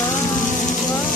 Wow.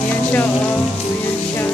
Ayan siya, oh. Ayan siya.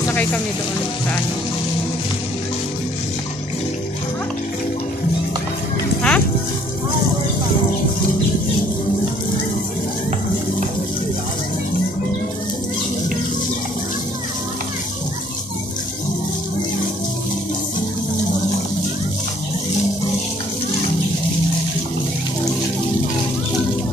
Sasakay kami doon sa ano.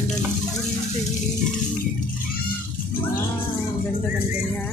Ganda, ng building. Wow, ganda, ganda niya.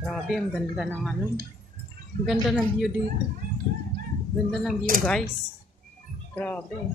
Grabe, ang ganda ng ano. Ang ganda ng view dito. Ganda ng view, guys. Grabe.